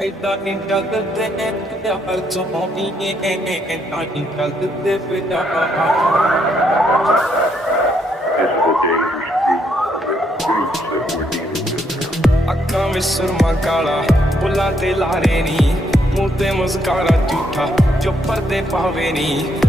ਐਦਾਂ ਨਹੀਂ ਚੱਲਦੇ ਪਿਆਰ ਚੋਂੀਏ ਐਦਾਂ ਨਹੀਂ ਚੱਲਦੇ ਪਿਆਰ। This is ਅੱਖਾਂ ਵਿੱਚ ਸੁਰਮਾ ਕਾਲਾ ਬੁੱਲਾਂ ਤੇ ਲਾਰੇ ਨੀ, ਮੂੰਹ ਤੇ ਮੁਸਕਾਰਾ ਝੂਠਾ ਜੋ ਪਰਦੇ ਪਾਵੇ ਨੀ।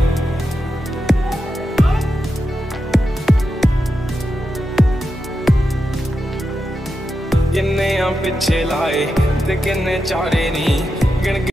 ਕਿੰਨੇ ਆ ਪਿੱਛੇ ਲਾਏ ਤੇ ਕਿੰਨੇ ਚਾਰੇ ਨਹੀਂ